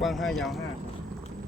กว้างห้ายาวห้า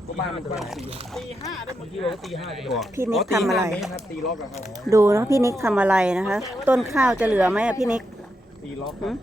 ก็บ้านมันกว้างสี่ตีห้าได้หมดที่บอกตีห้าจะบอกพี่นิกทำอะไรตีห้าเมตครับตีล็อกอะครับดูนะพี่นิกทำอะไรนะคะ ต้นข้าวจะเหลือไหมอะพี่นิกตีล็อกหืม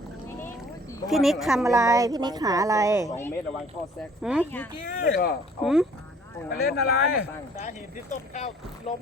พี่นิกทำอะไร พี่นิกหาอะไรสองเมตรระวังข้อแซกหืมแล้วก็เอาหืมห้องำเล่นอะไรตั้งสาเหตุที่ต้นข้าวล้ม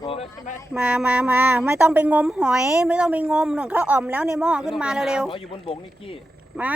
ก็เลยใช่ไหมมามามาไม่ต้องไปงมหอย ไม่ต้องไปงมหนุนข้าวอ่อมแล้วในหม้อขึ้นมาเร็วขออยู่บนบกนิกกี้ๆมา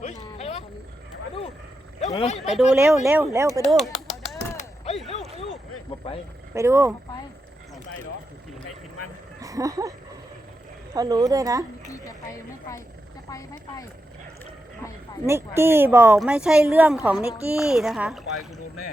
เฮ้ยใครวะมาดูเร็ว ไปดูเร็วเร็วเร็วไปดูเฮ้ยเร็วเร็วมาไปไปดู ไปเหรอใครกินมันเขารู้ด้วยนะ พี่จะไปหรือไม่ไป จะไปไม่ไป ไม่ไปนิกกี้บอกไม่ใช่เรื่องของนิกกี้นะคะ ไปกูโดนแน่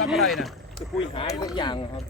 ทำอะไรนะจะคุยหาอะไรสักอย่างอะครับ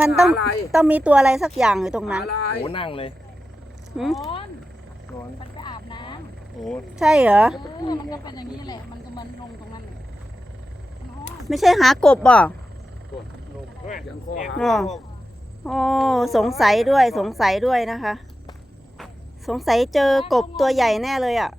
มันต้องอะไรต้องมีตัวอะไรสักอย่างอยู่ตรงนั้นโอ้นั่งเลยหืมนอนนอนมันไปอาบน้ โอ้ใช่เหรอำเออมันก็เป็นอย่างนี้แหละ มันก็เหมันลงตรงนั้นเลยนอนไม่ใช่หากบบ่ยังคอหาอ๋อโอ้สงสัยด้วยสงสัยด้วยนะคะ สงสัยเจอกบตัวใหญ่แน่เลยอะ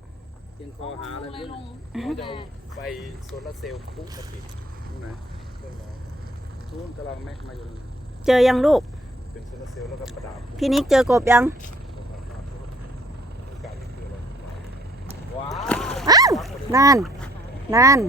ยังคอหาลอะไรงเลยไม่ลรู้งจะเอาไปโซลาร์เซลล์ปุ๊บมาติดตรงไหนทุนกำลังแม็กมาอยู่เจอยังลูก เป็นโซลาร์เซลล์แล้วก็ประดับพี่นิกเจอกบยัง ว้าว อ้าวนั่นนั่น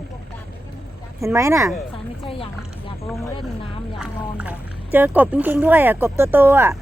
เห็นไหมน่ะ สาไม่ใช่อยากอยากลงเล่นน้ำอยากนอนบอกเจอกบจริงๆด้วยอะ กบตัวโตอะ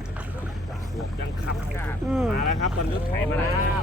ยังขับกาดอืม มาแล้วครับตอนรถไถมาแล้ว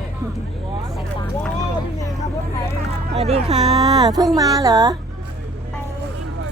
สายตาสวัสดีค่ะ เพิ่งมาเหรอ ไป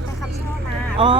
ไปคำชะโนดมา อ๋อ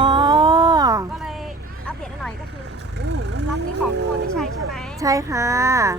ก็เลยอัปเดตหน่อยก็คือรอบนี้ของโคนไม่ใช่ใช่ไหมใช่ค่ะ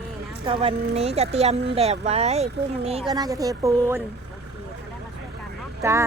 นี่นะ ก็วันนี้จะเตรียมแบบไว้พรุ่งนี้ก็น่าจะเทปูนโอเคจะได้มาช่วยกันเนาะจ้า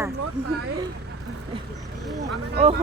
โอ้โห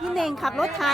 พี่เน่งขับรถไถ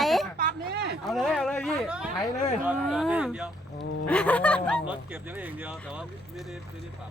เอาเลยเอาเลยพี่ไถเลยอืมโอ้รถเก็บยังได้อย่างเดียวแต่ว่าไม่ได้ไม่ได้ปรับ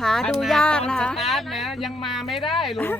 หาดูยากนะสคะตาร์ทนะยังมาไม่ได้ลุง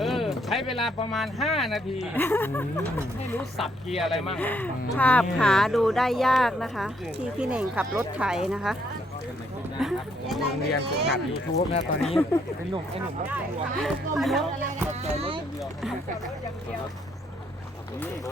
เออ ใช้เวลาประมาณ 5 นาที ไม่รู้สับเกียร์อะไรมั่งภาพหาดูได้ยากนะคะ ที่พี่เน่งขับรถไถนะคะโรงเรียนฝึกหัดยูทูบนะตอนนี้เป็นหนุ่มไอ้หนุ่มรถไฟ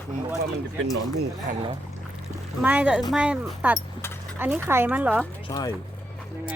ผมว่ามันจะเป็นหนอนบุ้งพันแล้วไม่จะไม่ตัดอันนี้ไข่มันเหรอ ใช่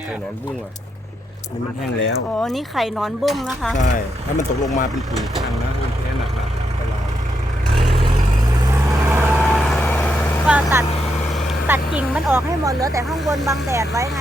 ไข่หนอนบุ้งอะ นี่มันแห้งแล้ว อ๋อ นี่ไข่หนอนบุ้งนะคะ ใช่ ถ้ามันตกลงมาเป็นปุ๋ยพังนะมันแพ้หนักๆไปลายก็ตัด ตัดกิ่งมันออกให้หมดเหลือแต่ข้างบนบังแดดไว้ไง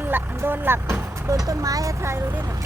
นโดนหลักโดนต้นไม้อะไรรู้ดิหน่ะ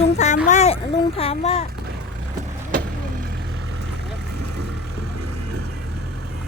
ลุงถามว่าลุงถามว่า